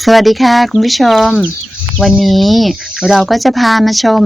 สวัสดีค่ะคุณผู้ชม วันนี้เราก็จะพามาชม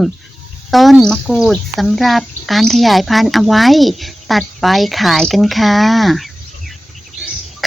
ต้นมะกรูดสำหรับการขยายพันธุ์เอาไว้ ตัดใบขายกันค่ะ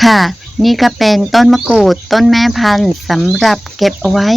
ค่ะ นี่ก็เป็นต้นมะกรูดต้นแม่พันธุ์สำหรับเก็บเอาไว้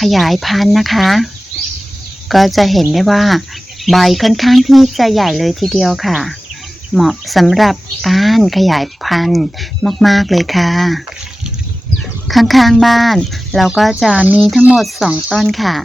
ขยายพันธุ์นะคะ ก็จะเห็นได้ว่า ใบค่อนข้างที่จะใหญ่เลยทีเดียวค่ะ เหมาะสำหรับการขยายพันธุ์มาก ๆ เลยค่ะ ข้างๆบ้าน เราก็จะมีทั้งหมด 2 ต้นค่ะ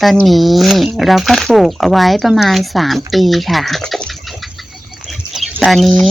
ต้นนี้เราก็ปลูกเอาไว้ประมาณ 3 ปีค่ะ ตอนนี้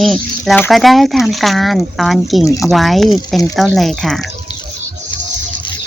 เราก็ได้ทำการตอนกิ่งเอาไว้เป็นต้นเลยค่ะ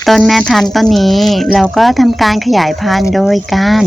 ต้นแม่พันธุ์ต้นนี้เราก็ทำการขยายพันธุ์โดยการ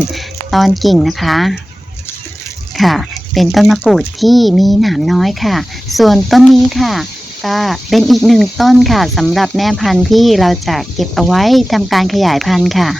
ตอนกิ่งนะคะค่ะ เป็นต้นมะกรูดที่มีหนามน้อยค่ะ ส่วนต้นนี้ค่ะ ก็เป็นอีกหนึ่งต้นค่ะสำหรับแม่พันธุ์ที่เราจะเก็บเอาไว้ทำการขยายพันธุ์ค่ะ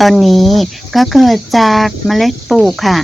ต้นนี้ก็เกิดจากเมล็ดปลูกค่ะ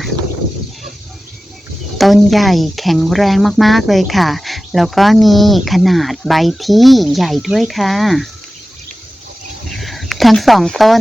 ต้นใหญ่แข็งแรงมากๆเลยค่ะ แล้วก็มีขนาดใบที่ใหญ่ด้วยค่ะ ทั้งสองต้น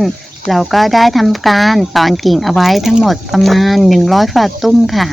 เราก็ได้ทำการตอนกิ่งเอาไว้ทั้งหมดประมาณ 100ฝ่าตุ้มค่ะ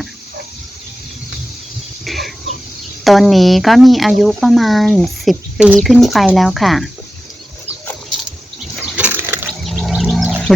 ต้นนี้ก็มีอายุประมาณ 10 ปีขึ้นไปแล้วค่ะ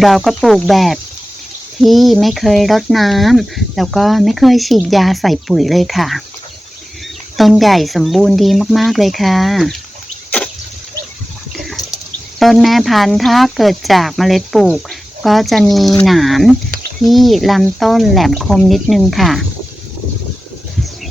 เราก็ปลูกแบบที่ไม่เคยรดน้ำแล้วก็ไม่เคยฉีดยาใส่ปุ๋ยเลยค่ะ ต้นใหญ่สมบูรณ์ดีมากๆเลยค่ะ ต้นแม่พันธุ์ถ้าเกิดจากเมล็ดปลูก ก็จะมีหนามที่ลำต้นแหลมคมนิดนึงค่ะ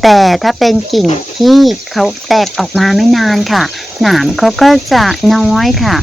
แต่ถ้าเป็นกิ่งที่เขาแตกออกมาไม่นานค่ะ หนามเขาก็จะน้อยค่ะ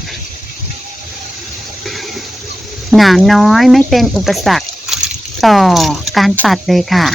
หนามน้อยไม่เป็นอุปสรรคต่อการตัดเลยค่ะ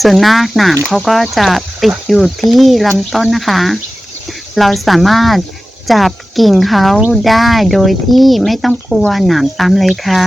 ส่วนมากหนามเขาก็จะติดอยู่ที่ลำต้นนะคะ เราสามารถจับกิ่งเขาได้โดยที่ไม่ต้องกลัวหนามตามเลยค่ะ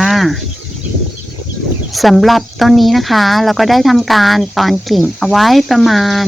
สำหรับต้นนี้นะคะ เราก็ได้ทำการตอนกิ่งเอาไว้ประมาณ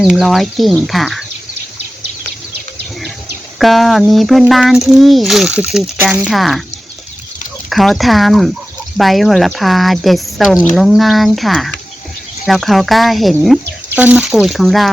100 กิ่งค่ะ ก็มีเพื่อนบ้านที่อยู่ติดๆกันค่ะ เขาทำใบโหระพาเด็ดส่งโรงงานค่ะ แล้วเขาก็เห็นต้นมะกรูดของเรา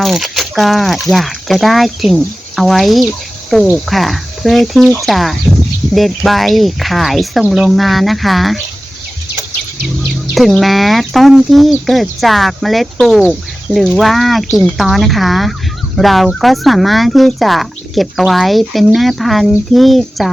ก็อยากจะได้กิ่งเอาไว้ปลูกค่ะ เพื่อที่จะเด็ดใบขายส่งโรงงานนะคะ ถึงแม้ต้นที่เกิดจากเมล็ดปลูก หรือว่ากิ่งตอนนะคะ เราก็สามารถที่จะเก็บเอาไว้เป็นแม่พันธุ์ที่จะ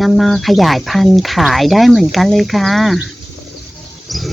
นำมาขยายพันธุ์ขายได้เหมือนกันเลยค่ะ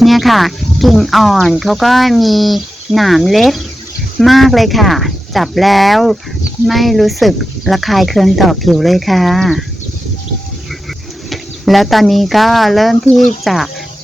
เนี่ยค่ะ กิ่งอ่อนเขาก็มีหนามเล็กมากเลยค่ะ จับแล้วไม่รู้สึกระคายเคืองต่อผิวเลยค่ะ แล้วตอนนี้ก็เริ่มที่จะ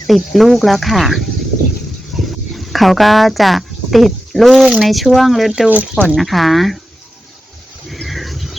ติดลูกแล้วค่ะ เขาก็จะติดลูกในช่วงฤดูฝนนะคะ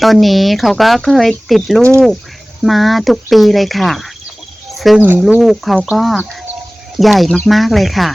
ต้นนี้เขาก็เคยติดลูกมาทุกปีเลยค่ะ ซึ่งลูกเขาก็ใหญ่มากๆเลยค่ะ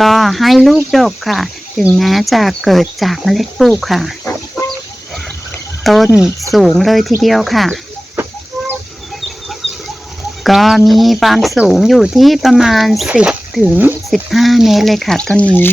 ก็ให้ลูกดกค่ะ ถึงแม้จะเกิดจากเมล็ดปลูกค่ะ ต้นสูงเลยทีเดียวค่ะ ก็มีความสูงอยู่ที่ประมาณ 10 ถึง 15 เมตรเลยค่ะต้นนี้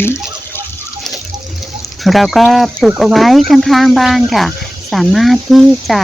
เราก็ปลูกเอาไว้ข้างๆบ้านค่ะ สามารถที่จะ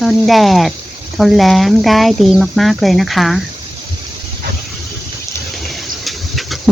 ทนแดด ทนแล้งได้ดีมากๆเลยนะคะ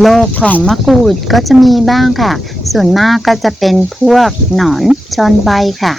โรคของมะกรูดก็จะมีบ้างค่ะ ส่วนมากก็จะเป็นพวกหนอนชอนใบค่ะ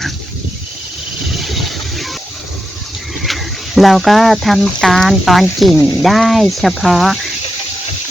เราก็ทำการตอนกิ่งได้เฉพาะ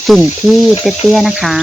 กิ่งที่เตี้ยๆนะคะ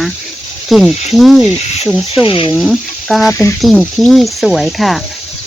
กิ่งที่สูงสูงๆก็เป็นกิ่งที่สวยค่ะ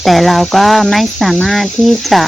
แต่เราก็ไม่สามารถที่จะ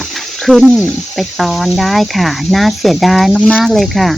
ขึ้นไปตอนได้ค่ะ น่าเสียดายมากๆเลยค่ะ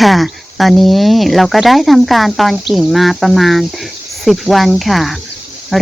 ค่ะ ตอนนี้เราก็ได้ทำการตอนกิ่งมาประมาณ 10 วันค่ะ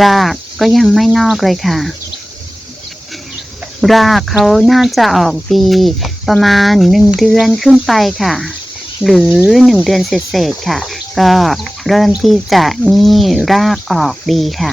รากก็ยังไม่งอกเลยค่ะ รากเขาน่าจะออกดีประมาณ 1 เดือนขึ้นไปค่ะ หรือ 1 เดือนเศษๆค่ะ ก็เริ่มที่จะมีรากออกดีค่ะ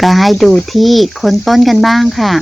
ก็ให้ดูที่คนต้นกันบ้างค่ะ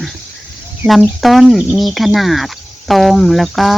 ลำต้นมีขนาดตรงแล้วก็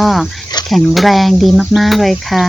แข็งแรงดีมาก ๆ เลยค่ะ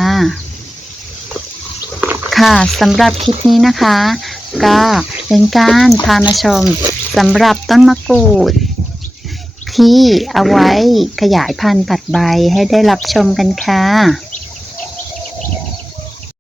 ค่ะสำหรับคลิปนี้นะคะ ก็เป็นการพามาชมสำหรับต้นมะกรูด ที่เอาไว้ขยายพันธุ์ตัดใบให้ได้รับชมกันค่ะ